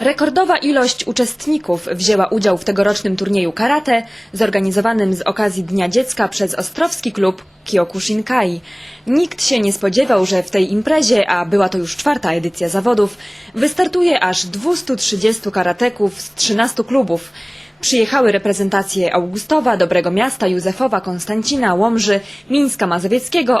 Rekordowa ilość uczestników wzięła udział w tegorocznym turnieju karate zorganizowanym z okazji Dnia Dziecka przez Ostrowski Klub Kyokushinkai. Nikt się nie spodziewał, że w tej imprezie, a była to już czwarta edycja zawodów, wystartuje aż 230 karateków z 13 klubów. Przyjechały reprezentacje Augustowa, Dobrego Miasta, Józefowa, Konstancina, Łomży, Mińska Mazowieckiego,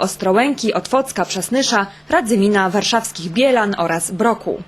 Ostrołęki, Otwocka, Przasnysza, Radzymina, Warszawskich Bielan oraz Broku.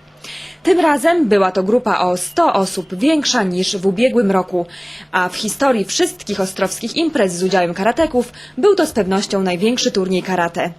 Tym razem była to grupa o 100 osób większa niż w ubiegłym roku, a w historii wszystkich ostrowskich imprez z udziałem karateków był to z pewnością największy turniej karate.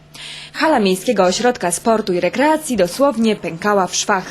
Hala Miejskiego Ośrodka Sportu i Rekreacji dosłownie pękała w szwach.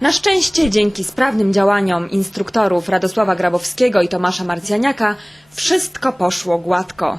Na szczęście dzięki sprawnym działaniom instruktorów Radosława Grabowskiego i Tomasza Marcjaniaka wszystko poszło gładko.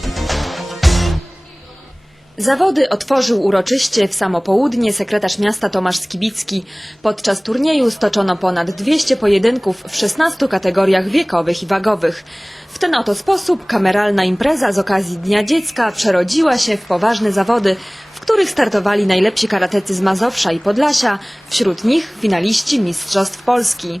Zawody otworzył uroczyście w samo południe sekretarz miasta Tomasz Skibicki. Podczas turnieju stoczono ponad 200 pojedynków w 16 kategoriach wiekowych i wagowych. W ten oto sposób kameralna impreza z okazji Dnia Dziecka przerodziła się w poważne zawody, w których startowali najlepsi karatecy z Mazowsza i Podlasia, wśród nich finaliści Mistrzostw Polski.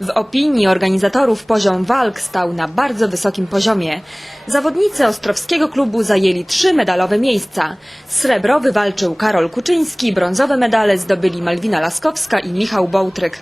W opinii organizatorów poziom walk stał na bardzo wysokim poziomie. Zawodnicy Ostrowskiego klubu zajęli trzy medalowe miejsca. Srebro wywalczył Karol Kuczyński, brązowe medale zdobyli Malwina Laskowska i Michał Bołtryk.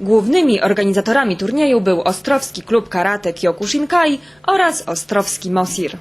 Głównymi organizatorami turnieju był Ostrowski Klub Karate Kyokushinkai oraz Ostrowski Mosir.